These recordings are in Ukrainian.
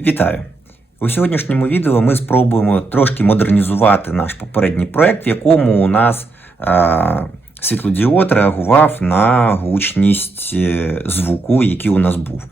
Вітаю! У сьогоднішньому відео ми спробуємо трошки модернізувати наш попередній проект, в якому у нас а, світлодіод реагував на гучність е, звуку, який у нас був.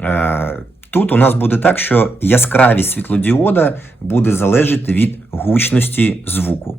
Е, Тут у нас буде так, що яскравість світлодіода буде залежати від гучності звуку.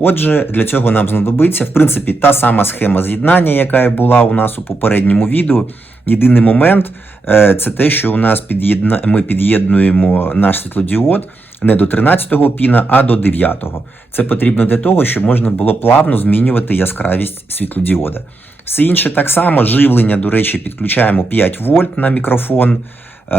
Отже, для цього нам знадобиться, в принципі, та сама схема з'єднання, яка була у нас у попередньому відео. Єдиний момент е, це те, що у нас під'єдна... ми під'єднуємо наш світлодіод не до 13-го піна, а до 9-го. Це потрібно для того, щоб можна було плавно змінювати яскравість світлодіода. Все інше так само, живлення, до речі, підключаємо 5 вольт на мікрофон е,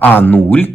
А0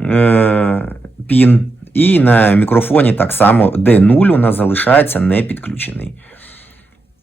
е, пін. І на мікрофоні так само D0 у нас залишається не підключений.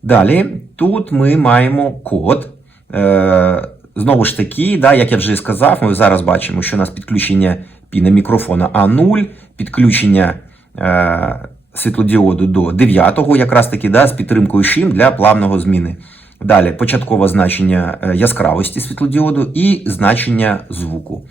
Далі, тут ми маємо код. Е, знову ж таки, да, як я вже сказав, ми зараз бачимо, що у нас підключення піна мікрофона А0, підключення е, світлодіоду до 9-го, якраз таки да, з підтримкою шим для плавного зміни. Далі початкове значення е, яскравості світлодіоду і значення звуку.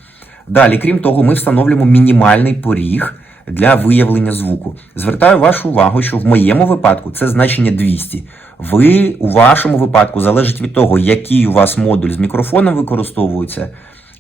Далі, крім того, ми встановлюємо мінімальний поріг для виявлення звуку. Звертаю вашу увагу, що в моєму випадку це значення 200. Ви у вашому випадку залежить від того, який у вас модуль з мікрофоном використовується,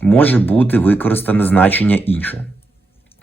може бути використане значення інше.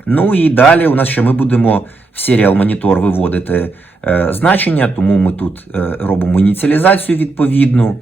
Ну і далі у нас ще ми будемо в Serial Monitor виводити е, значення, тому ми тут е, робимо ініціалізацію відповідну.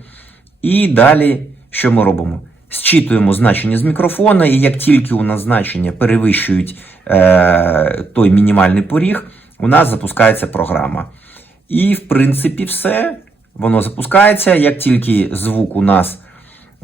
І далі що ми робимо? Зчитуємо значення з мікрофона, і як тільки у нас значення перевищують е, той мінімальний поріг, у нас запускається програма. І, в принципі, все. Воно запускається. Як тільки звук у нас.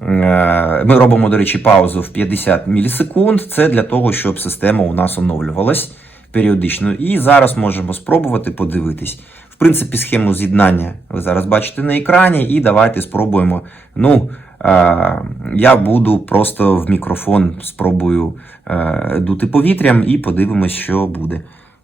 е, Ми робимо, до речі, паузу в 50 мілісекунд. Це для того, щоб система у нас оновлювалась періодично. І зараз можемо спробувати подивитись. В принципі, схему з'єднання ви зараз бачите на екрані, і давайте спробуємо. Ну, я буду просто в мікрофон спробую е, дути повітрям і подивимось, що буде.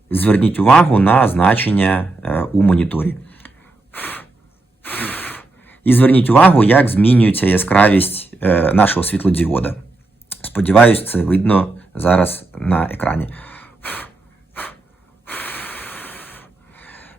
Зверніть увагу на значення е, у моніторі. І зверніть увагу, як змінюється яскравість е, нашого світлодіода. Сподіваюсь, це видно зараз на екрані.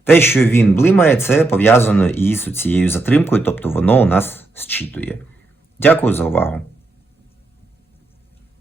Те, що він блимає, це пов'язано із цією затримкою, тобто воно у нас зчитує. Дякую за увагу.